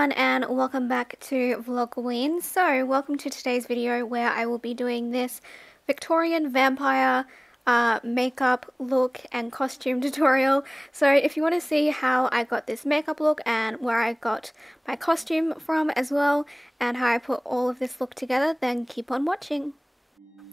everyone and welcome back to Vlogoween. So welcome to today's video where I will be doing this Victorian vampire uh, makeup look and costume tutorial. So if you want to see how I got this makeup look and where I got my costume from as well and how I put all of this look together then keep on watching.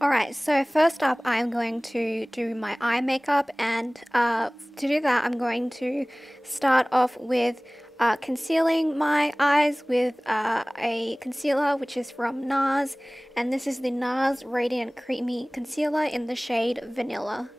Alright, so first up I'm going to do my eye makeup and uh, to do that I'm going to start off with uh, concealing my eyes with uh, a concealer which is from NARS and this is the NARS Radiant Creamy Concealer in the shade Vanilla.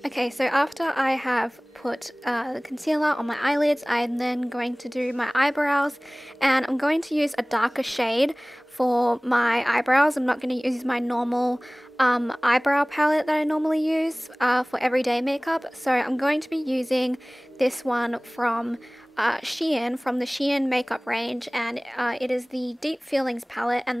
Okay, so after I have put uh, the concealer on my eyelids, I'm then going to do my eyebrows and I'm going to use a darker shade for my eyebrows. I'm not going to use my normal um, eyebrow palette that I normally use uh, for everyday makeup. So I'm going to be using this one from uh, Shein, from the Shein makeup range, and uh, it is the Deep Feelings palette, and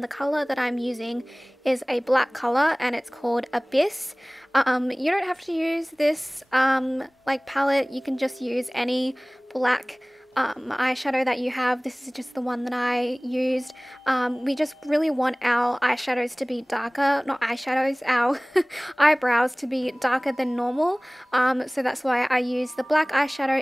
the color that I'm using is a black color, and it's called Abyss. Um, you don't have to use this um, like palette, you can just use any black um, eyeshadow that you have. This is just the one that I used. Um, we just really want our eyeshadows to be darker, not eyeshadows, our eyebrows to be darker than normal. Um, so that's why I use the black eyeshadow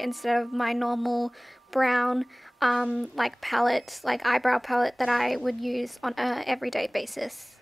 instead of my normal brown um, like palette, like eyebrow palette that I would use on a everyday basis.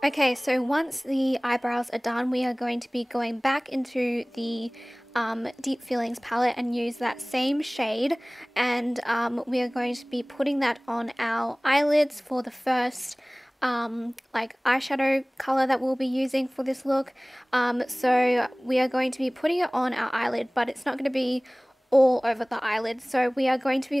Okay, so once the eyebrows are done, we are going to be going back into the um, Deep Feelings palette and use that same shade and um, we are going to be putting that on our eyelids for the first um, like eyeshadow color that we'll be using for this look. Um, so we are going to be putting it on our eyelid but it's not going to be all over the eyelid. So we are going to be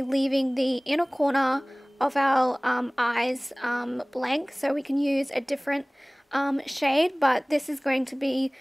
leaving the inner corner of our um, eyes um, blank so we can use a different um, shade but this is going to be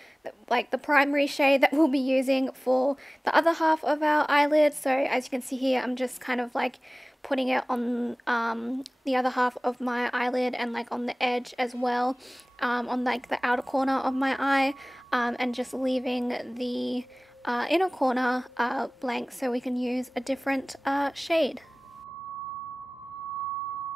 like the primary shade that we'll be using for the other half of our eyelid so as you can see here I'm just kind of like putting it on um, the other half of my eyelid and like on the edge as well um, on like the outer corner of my eye um, and just leaving the uh, inner corner uh, blank so we can use a different uh, shade.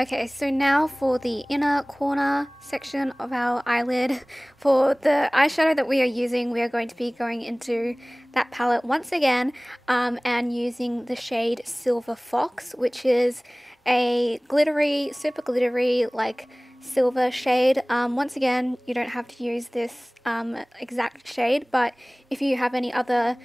Okay, so now for the inner corner section of our eyelid. For the eyeshadow that we are using, we are going to be going into that palette once again um, and using the shade Silver Fox, which is a glittery, super glittery, like silver shade. Um, once again, you don't have to use this um, exact shade, but if you have any other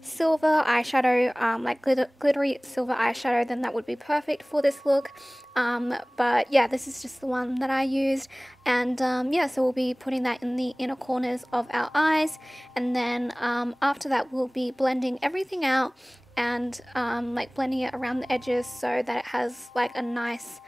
silver eyeshadow, um, like glitter glittery silver eyeshadow, then that would be perfect for this look. Um, but yeah, this is just the one that I used, and um, yeah, so we'll be putting that in the inner corners of our eyes, and then um, after that, we'll be blending everything out and like blending it around the edges so that it has like a nice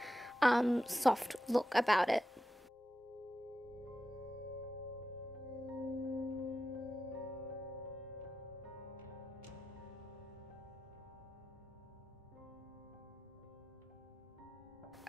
soft look about it.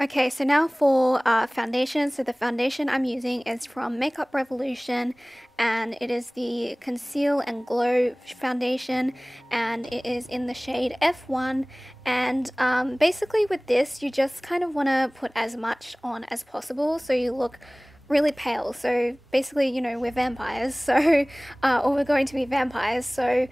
Okay, so now for uh, foundation. So the foundation I'm using is from Makeup Revolution and it is the Conceal and Glow foundation and it is in the shade F1 and um, basically with this you just kind of want to put as much on as possible so you look really pale. So basically, you know, we're vampires, so uh, or we're going to be vampires, so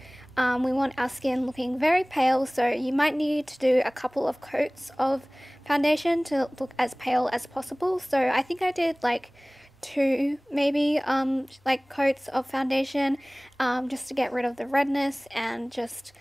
um, we want our skin looking very pale, so you might need to do a couple of coats of foundation to look as pale as possible. So I think I did like two maybe um, like coats of foundation um, just to get rid of the redness and just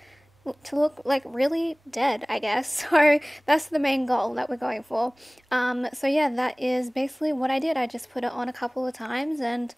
to look like really dead I guess. So that's the main goal that we're going for. Um, so yeah that is basically what I did. I just put it on a couple of times and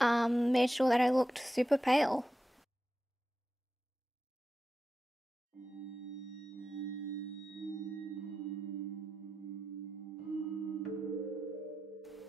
um, made sure that I looked super pale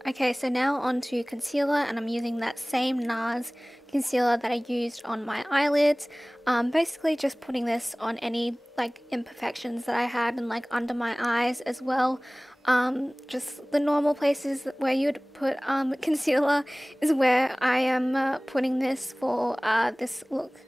Okay, so now on to concealer and I'm using that same NARS concealer that I used on my eyelids. Um, basically just putting this on any like imperfections that I had and like under my eyes as well. Um, just the normal places where you'd put um, concealer is where I am uh, putting this for uh, this look.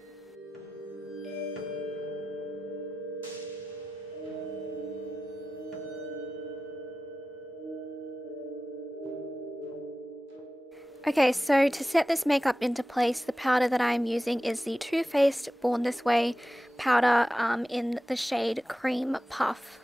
Okay, so to set this makeup into place, the powder that I'm using is the Too Faced Born This Way powder um, in the shade Cream Puff.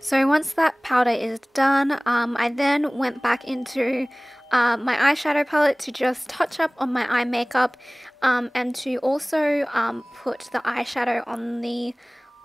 So once that powder is done, um, I then went back into uh, my eyeshadow palette to just touch up on my eye makeup um, and to also um, put the eyeshadow on the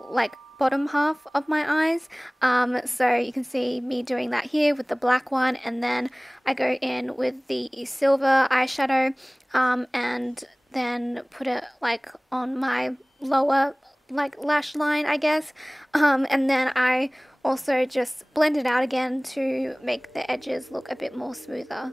like bottom half of my eyes. Um, so you can see me doing that here with the black one and then I go in with the silver eyeshadow um, and then put it like on my lower like lash line I guess. Um, and then I also just blend it out again to make the edges look a bit more smoother.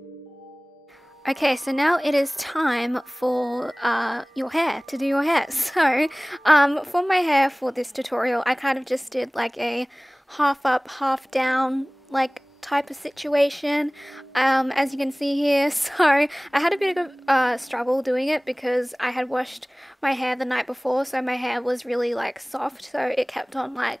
Okay, so now it is time for uh, your hair, to do your hair. So, um, for my hair for this tutorial, I kind of just did like a half up, half down, like type of situation. Um, as you can see here so I had a bit of a uh, struggle doing it because I had washed my hair the night before so my hair was really like soft so it kept on like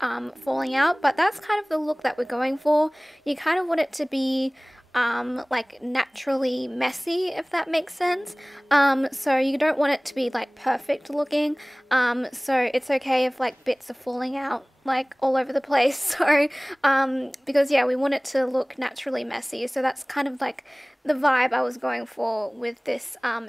um, falling out. But that's kind of the look that we're going for. You kind of want it to be um, like naturally messy, if that makes sense. Um, so you don't want it to be like perfect looking. Um, so it's okay if like bits are falling out like all over the place. So um, because yeah, we want it to look naturally messy. So that's kind of like the vibe I was going for with this um,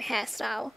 hairstyle.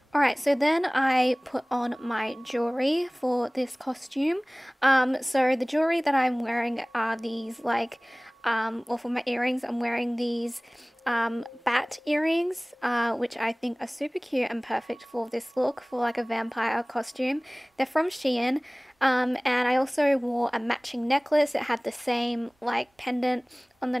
Alright, so then I put on my jewelry for this costume. Um, so the jewelry that I'm wearing are these like, um, well for my earrings I'm wearing these um, bat earrings, uh, which I think are super cute and perfect for this look, for like a vampire costume. They're from Shein. Um, and I also wore a matching necklace. It had the same like pendant on the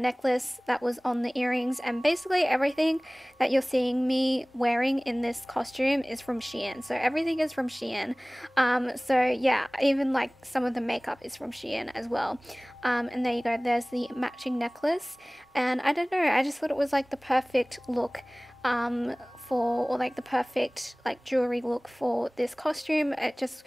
necklace that was on the earrings and basically everything that you're seeing me wearing in this costume is from Shein. So everything is from Shein. Um, so yeah, even like some of the makeup is from Shein as well. Um, and there you go, there's the matching necklace. And I don't know, I just thought it was like the perfect look um, for, or like the perfect like jewelry look for this costume. It just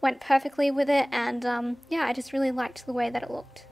went perfectly with it and um, yeah, I just really liked the way that it looked.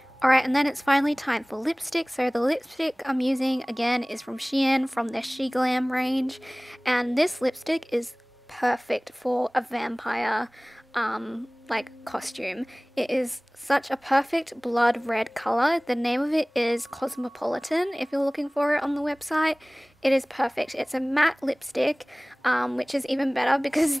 Alright, and then it's finally time for lipstick. So the lipstick I'm using, again, is from Shein, from their She Glam range. And this lipstick is perfect for a vampire um, like costume. It is such a perfect blood red color. The name of it is Cosmopolitan if you're looking for it on the website. It is perfect. It's a matte lipstick, um, which is even better because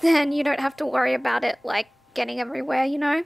then you don't have to worry about it like getting everywhere, you know.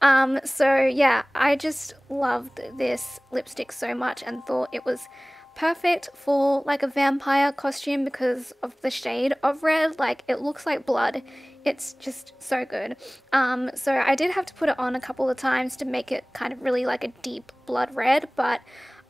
Um, so yeah, I just loved this lipstick so much and thought it was perfect for like a vampire costume because of the shade of red. Like it looks like blood. It's just so good. Um, so I did have to put it on a couple of times to make it kind of really like a deep blood red, but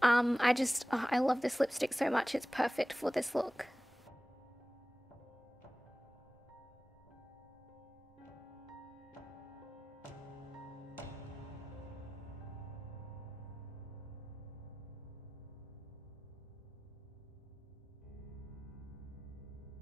um, I just, oh, I love this lipstick so much. It's perfect for this look.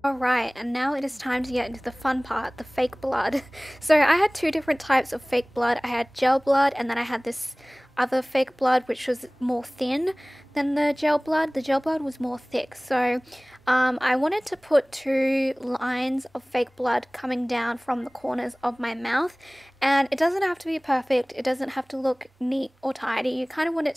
Alright, and now it is time to get into the fun part, the fake blood. So I had two different types of fake blood. I had gel blood and then I had this other fake blood which was more thin than the gel blood. The gel blood was more thick. So um, I wanted to put two lines of fake blood coming down from the corners of my mouth and it doesn't have to be perfect. It doesn't have to look neat or tidy. You kind of want it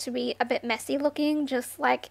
to be a bit messy looking just like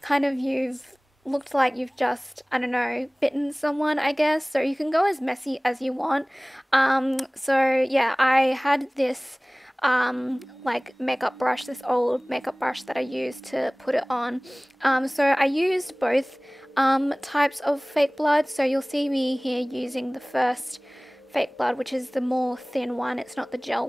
kind of you've looked like you've just, I don't know, bitten someone, I guess. So you can go as messy as you want. Um, so yeah, I had this um, like makeup brush, this old makeup brush that I used to put it on. Um, so I used both um, types of fake blood. So you'll see me here using the first fake blood, which is the more thin one. It's not the gel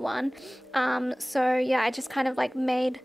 one. Um, so yeah, I just kind of like made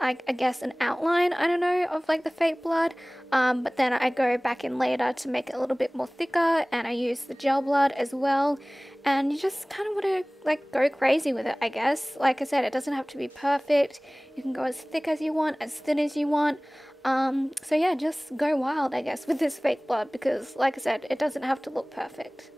I, I, guess an outline, I don't know, of like the fake blood. Um, but then I go back in later to make it a little bit more thicker and I use the gel blood as well. And you just kind of want to like go crazy with it, I guess. Like I said, it doesn't have to be perfect. You can go as thick as you want, as thin as you want. Um, so yeah, just go wild, I guess, with this fake blood because like I said, it doesn't have to look perfect.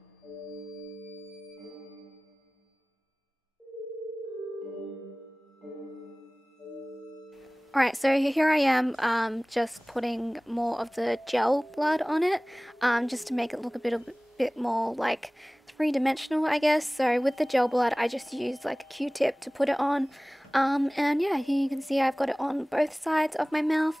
Alright, so here I am um, just putting more of the gel blood on it, um, just to make it look a bit, a bit more like three-dimensional, I guess. So with the gel blood, I just used like a Q-tip to put it on. Um, and yeah, here you can see I've got it on both sides of my mouth.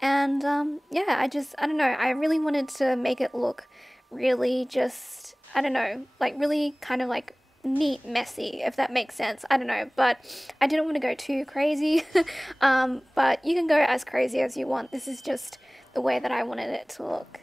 And um, yeah, I just, I don't know, I really wanted to make it look really just, I don't know, like really kind of like neat messy if that makes sense. I don't know but I didn't want to go too crazy. Um, but you can go as crazy as you want. This is just the way that I wanted it to look.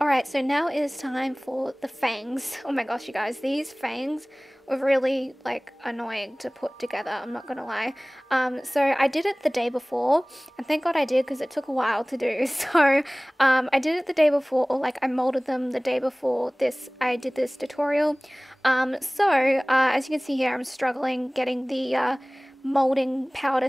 Alright, so now it is time for the fangs. Oh my gosh, you guys, these fangs were really like annoying to put together, I'm not gonna lie. Um, so I did it the day before, and thank God I did because it took a while to do. So um, I did it the day before, or like I molded them the day before this, I did this tutorial. Um, so uh, as you can see here, I'm struggling getting the uh, molding powder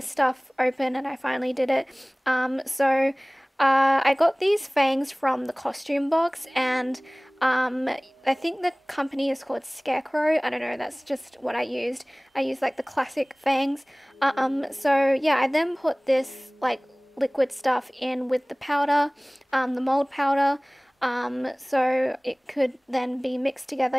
stuff open, and I finally did it. Um, so uh, I got these fangs from the costume box and um, I think the company is called Scarecrow. I don't know, that's just what I used. I used like the classic fangs. Um, so yeah, I then put this like liquid stuff in with the powder, um, the mold powder. Um, so it could then be mixed together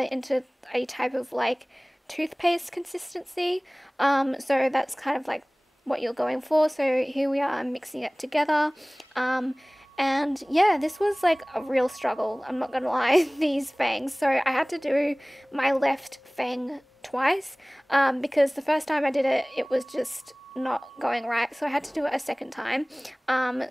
into a type of like toothpaste consistency. Um, so that's kind of like what you're going for. So here we are, I'm mixing it together. Um, and yeah, this was like a real struggle, I'm not gonna lie, these fangs. So I had to do my left fang twice um, because the first time I did it, it was just not going right. So I had to do it a second time. Um,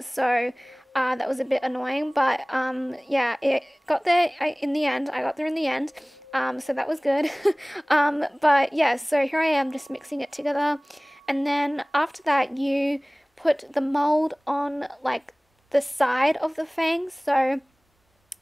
so uh, that was a bit annoying, but um, yeah, it got there I, in the end. I got there in the end, um, so that was good. um, but yeah, so here I am just mixing it together. And then after that, you put the mold on like the side of the fangs. So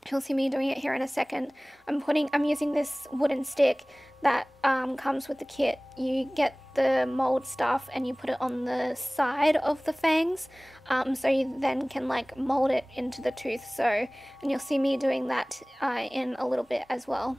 you'll see me doing it here in a second. I'm putting, I'm using this wooden stick that um, comes with the kit. You get the mold stuff and you put it on the side of the fangs. Um, so you then can like mold it into the tooth. So, and you'll see me doing that uh, in a little bit as well.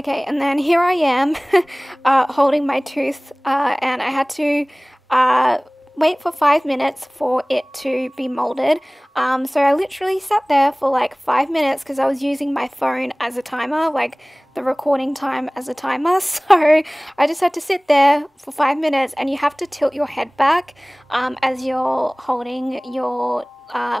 Okay, and then here I am uh, holding my tooth, uh, and I had to uh, wait for five minutes for it to be molded. Um, so I literally sat there for like five minutes because I was using my phone as a timer, like the recording time as a timer. So I just had to sit there for five minutes, and you have to tilt your head back um, as you're holding your uh,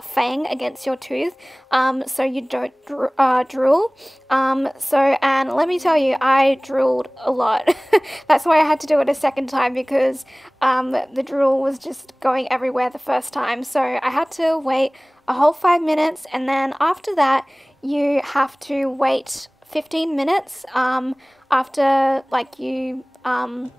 fang against your tooth um, so you don't dr uh, drool. Um, so, and let me tell you, I drooled a lot. That's why I had to do it a second time because um, the drool was just going everywhere the first time. So I had to wait a whole five minutes and then after that you have to wait 15 minutes um, after like you um,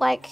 like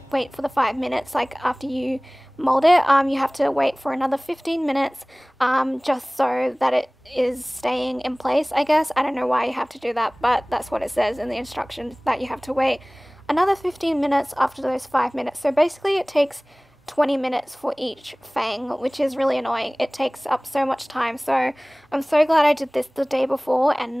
wait for the five minutes like after you mold it um, you have to wait for another 15 minutes um, just so that it is staying in place I guess I don't know why you have to do that but that's what it says in the instructions that you have to wait another 15 minutes after those five minutes so basically it takes 20 minutes for each fang, which is really annoying. It takes up so much time. So I'm so glad I did this the day before and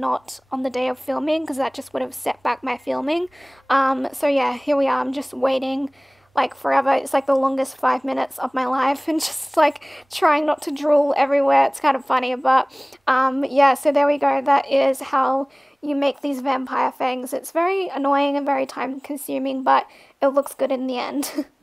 not on the day of filming because that just would have set back my filming. Um, so yeah, here we are. I'm just waiting like forever. It's like the longest five minutes of my life and just like trying not to drool everywhere. It's kind of funny, but um, yeah, so there we go. That is how you make these vampire fangs. It's very annoying and very time consuming, but it looks good in the end.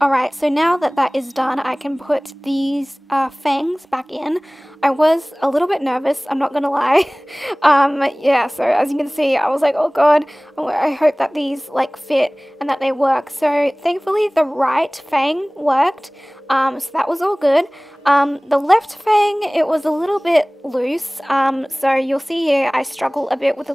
Alright, so now that that is done, I can put these uh, fangs back in. I was a little bit nervous, I'm not gonna lie. um, yeah, so as you can see, I was like, oh god, I hope that these like fit and that they work. So thankfully the right fang worked, um, so that was all good. Um, the left fang, it was a little bit loose, um, so you'll see here I struggle a bit with the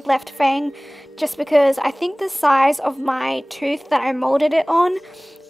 left fang just because I think the size of my tooth that I molded it on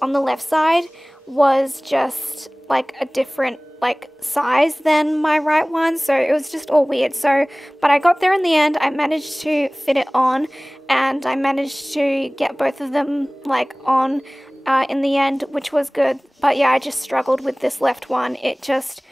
on the left side was just like a different like size than my right one so it was just all weird. So but I got there in the end I managed to fit it on and I managed to get both of them like on uh, in the end which was good. But yeah I just struggled with this left one. It just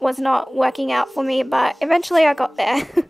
was not working out for me but eventually I got there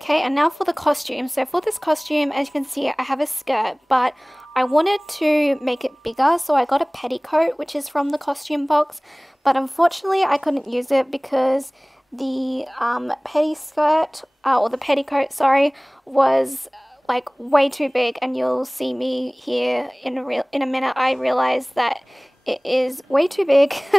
Okay, and now for the costume. So for this costume, as you can see, I have a skirt, but I wanted to make it bigger, so I got a petticoat, which is from the costume box, but unfortunately I couldn't use it because the um, petty skirt, uh, or the petticoat, sorry, was like way too big, and you'll see me here in a, real in a minute. I realized that it is way too big.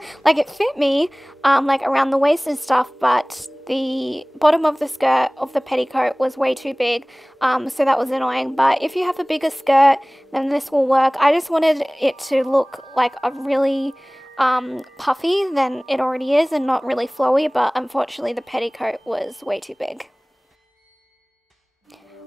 like it fit me, um, like around the waist and stuff, but the bottom of the skirt of the petticoat was way too big, um, so that was annoying. But if you have a bigger skirt, then this will work. I just wanted it to look like a really um, puffy than it already is and not really flowy, but unfortunately the petticoat was way too big.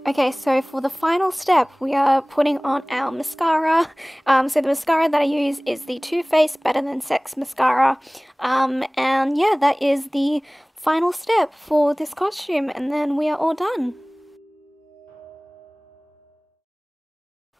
Okay, so for the final step, we are putting on our mascara. Um, so the mascara that I use is the Too Faced Better Than Sex mascara. Um, and yeah, that is the final step for this costume and then we are all done.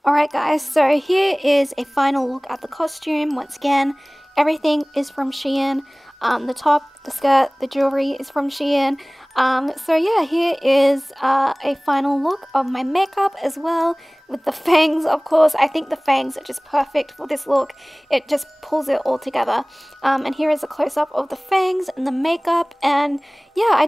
Alright guys, so here is a final look at the costume. Once again, everything is from Shein. Um, the top, the skirt, the jewelry is from Shein. Um, so yeah, here is uh, a final look of my makeup as well with the fangs, of course. I think the fangs are just perfect for this look. It just pulls it all together. Um, and here is a close-up of the fangs and the makeup. And yeah, I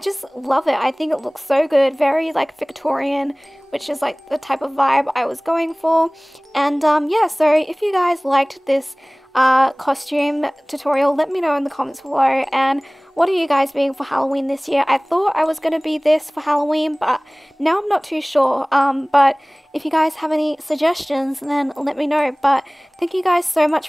just love it. I think it looks so good. Very like Victorian, which is like the type of vibe I was going for. And um, yeah, so if you guys liked this uh, costume tutorial, let me know in the comments below. And what are you guys being for Halloween this year? I thought I was going to be this for Halloween, but now I'm not too sure. Um, but if you guys have any suggestions, then let me know. But thank you guys so much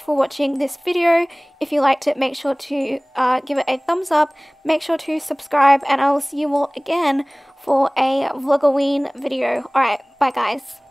for watching this video. If you liked it, make sure to uh, give it a thumbs up. Make sure to subscribe, and I will see you all again for a Vlogoween video. Alright, bye guys.